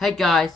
Hey guys.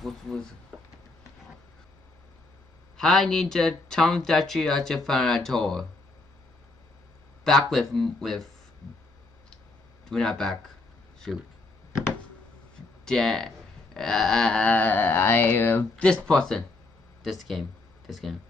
What was Hi Ninja Tom Dutchy Archifanator. Back with with we're not back. Shoot. Yeah. Uh, I uh, this person. This game. This game.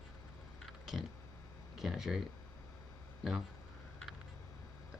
Can can I show you? No.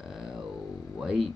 Uh, wait.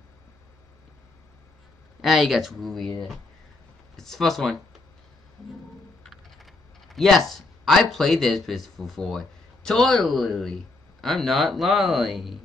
Ah, you got movie. It's the first one. Yes, I played this before. Totally. I'm not lying.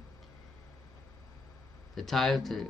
The title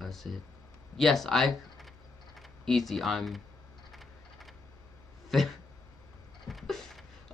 that's it. Yes, I easy. I'm.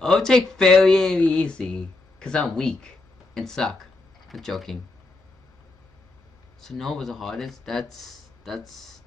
I'll take very easy, cause I'm weak and suck. I'm joking. So no was the hardest. That's that's.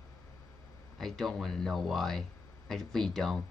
I don't want to know why. I really don't.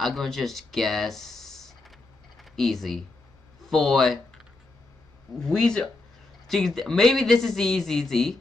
I'm gonna just guess easy. For Weezer. Maybe this is easy, easy.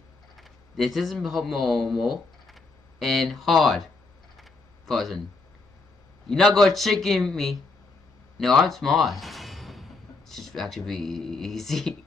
This isn't normal and hard version. You're not gonna chicken me. No, I'm smart. It's just actually be easy.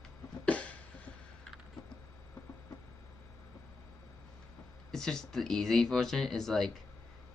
it's just the easy version is like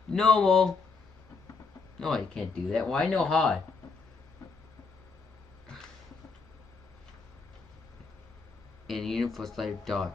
normal. No, I can't do that. Why no hard? And uniform light dark.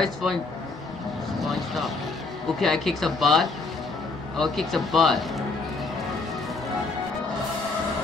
Why is stop? Okay, I kick some butt. Oh, I kick some butt.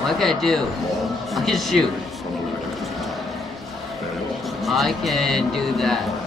What can I do? I can shoot. I can do that.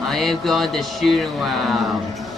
I am going to shoot around.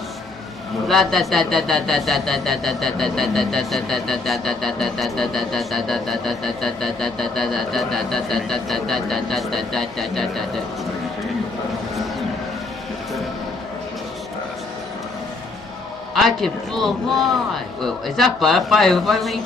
I can fly. Wait, is that butterfly over me?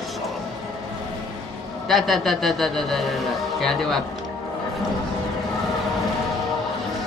Da da da da da da da da da. Can I do a?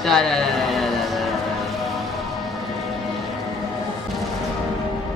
Da da da da da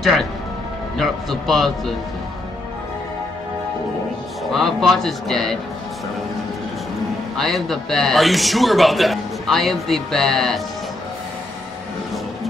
Dead. No, the boss is. My boss is dead. I am the best. Are you sure about that? I am the best.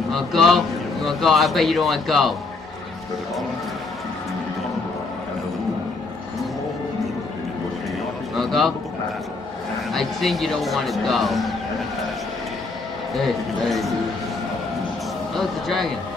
Wanna go? You wanna go? I bet you don't wanna go. Wanna go? I think you don't wanna go. Hey, hey, dude. Oh, it's a dragon.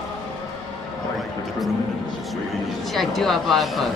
See, I do have iPhone.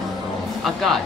Oh, God.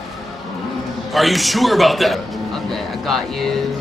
Are you sure about that? Okay, I got you.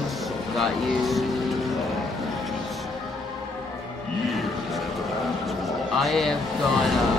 Got you. I am gonna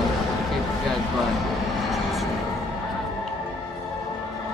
kick that butt.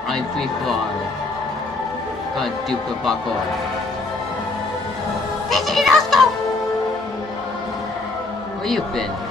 I'm free flying. Gonna do the parkour. Where you been?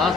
Oh,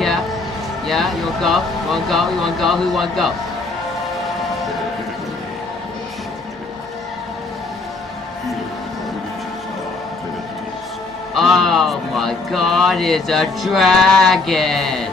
yeah. Yeah, you wanna go? You wanna go? You wanna go? Who wanna go? Oh my god, it's a dragon!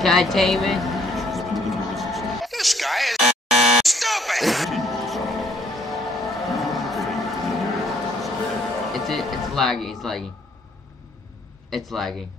Can I tame it? It's lagging, it's lagging. It's lagging.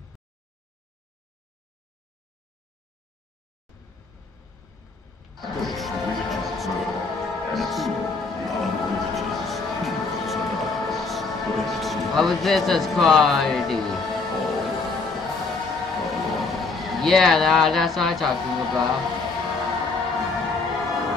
What was this as quality? Yeah, that, that's what I'm talking about.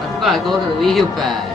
I forgot to go to the Wii U pad.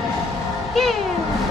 Blow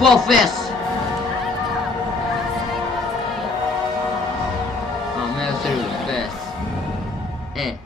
fist! Oh man, I should a fist. Eh.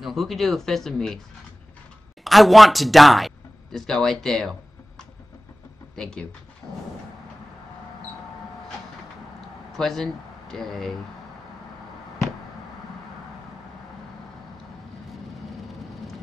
No, who can do a fist with me? I want to die. This guy right there. Thank you. Present day.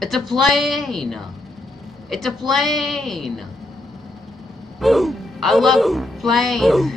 It's a plane! It's a plane! I love planes!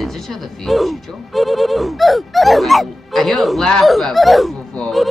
Is this how the future? I, I hear a laugh before.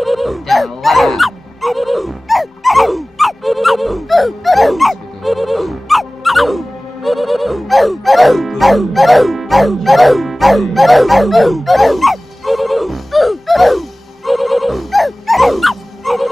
Then a laugh.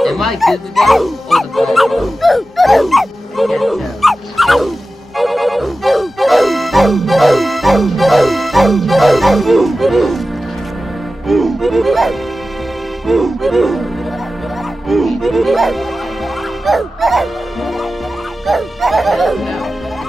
Am I good with that? Or the bad. It's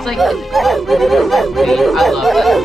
like I love that.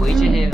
We should have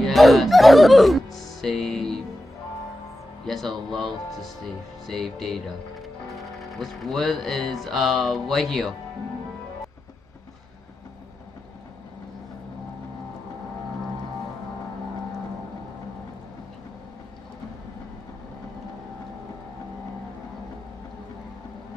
Yes. Save. Yes, allow to save save data. What's what is uh right here?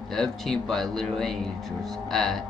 Love team by Little Angels at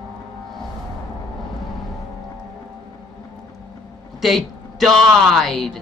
They died!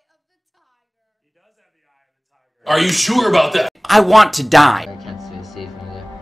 definitely a tiger because he has the eye of the tiger. Are you sure about that? I want to die. I can't see safe from there.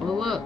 Oh look!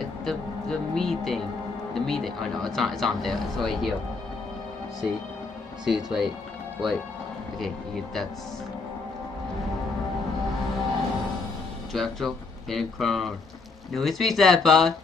It, the the me thing. The me thing. Oh no, it's not it's not there. It's right here. See? See it's right wait. Okay, you, that's Director Fan Crown. No, it's me, Zappa.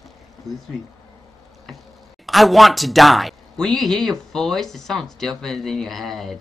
It's me. I want to die. When you hear your voice, it sounds different than your head.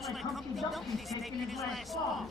It looks like Humpty Dumpty's taking his last walk.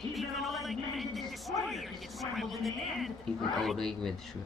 Even an old man the destroyer gets scrambled in the end. Even older, even true.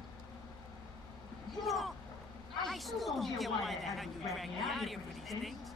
You know, I still don't get why the hell you drag me out here for these things.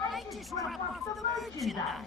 I just drop off the merchandise.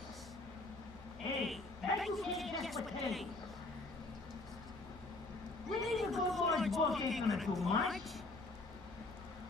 Hey, bet you can't guess what today. Reading the good Lord's book ain't gonna do much.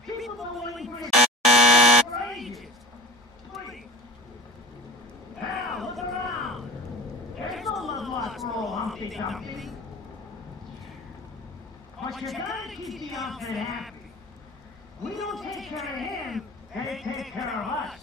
People are waiting for for ages. Now, look around. There's no love lost for old Humpty Dumpty. But you gotta keep the outfit happy. We don't take care of him, they take care of us.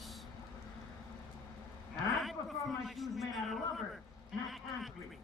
And I prefer my shoes made out of rubber, not concrete.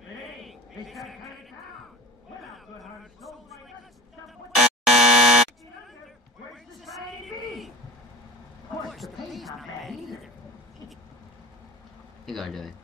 Hey, they said cut it down. Without good-hearted souls like us, to put the under, where's society be? Of course, the pay's not bad either. You gotta do it.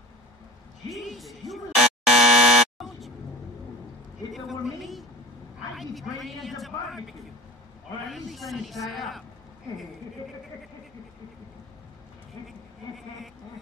Jesus, you really? If it were me, I'd be bringing in the barbecue. Or at least sunny side up.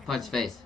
Punch face.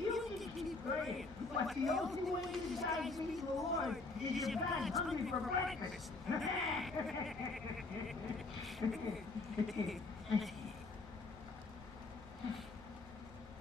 You can keep praying, but the only way these guys meet the Lord is if God's hungry for breakfast.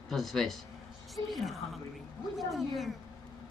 Punch face. Speaking of hungry, we down here.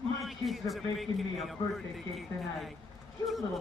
My kids are baking me a birthday cake tonight. Cute little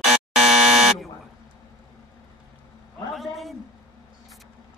you want. Well then,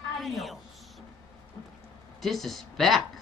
adios. Disrespect.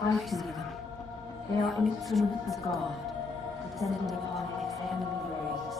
I see them. They are instruments of God, descending upon his enemy to earth.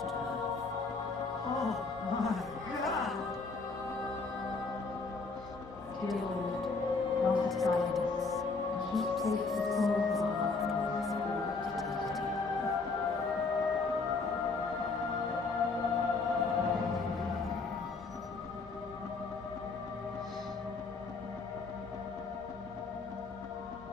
Oh, my.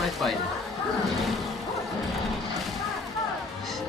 Try fighting.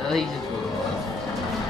At least it's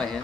I him?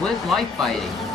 Where's my fighting?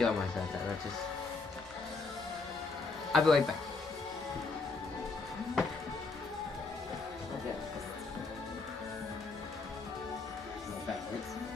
My set. I do have my set. Let's just. I'll be right back.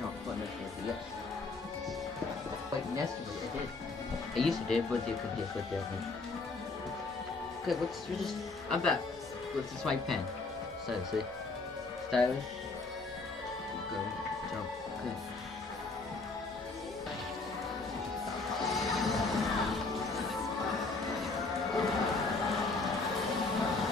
No, the DS. Wait, it, I did. I used to did, but you could just put there. Okay, let's just. I'm back. Let's just my pen. So, see. Stylish. Go, jump. Okay.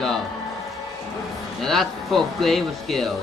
go. Now that's for gamer skill.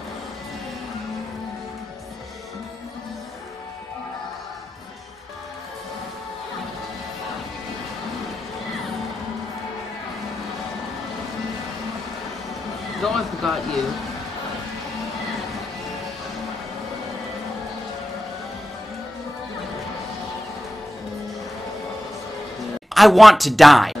I want to die.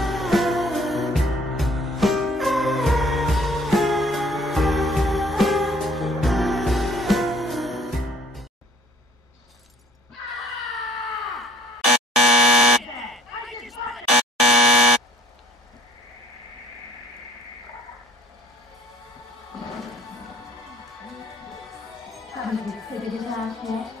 还行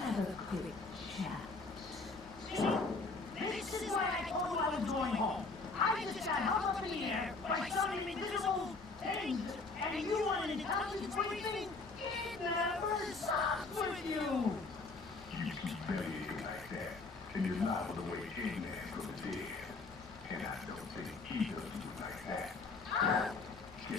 I.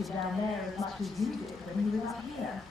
down there as much as you did when you were out here.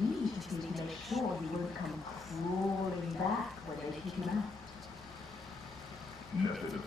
You need to make sure he wouldn't come crawling back when they kick him out. Method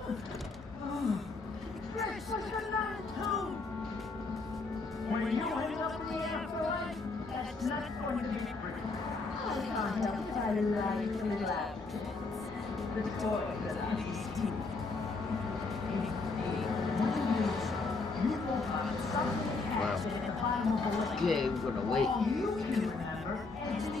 catch in a climbable lake. Okay, we're gonna wait. All you can remember is the.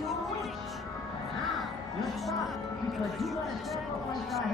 Now, you're because you gotta sacrifice our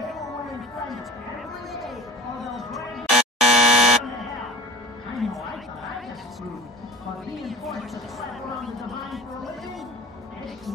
every day or they'll drag you down hell. I know I thought I screwed, but being forced to slap around the divine for I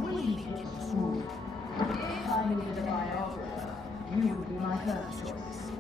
you would be my first choice.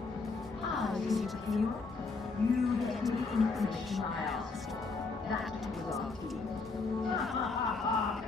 I a hero. You get information I asked. That was our key. Come on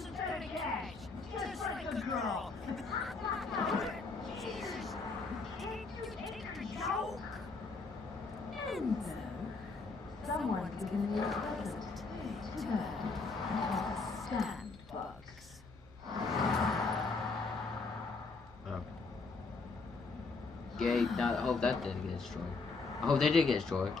Yay, that, I hope that didn't get destroyed. I hope they did get destroyed.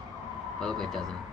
But look, it doesn't.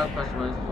Okay, now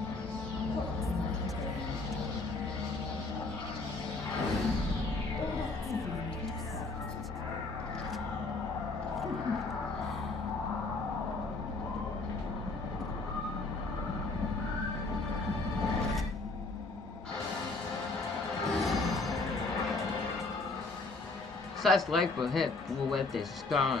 Besides life will hit, let this scar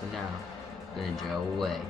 for now. Gonna drill away.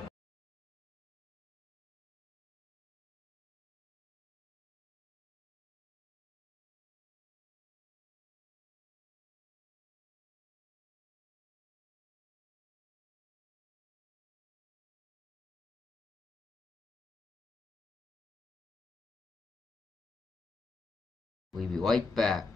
We'll be right back.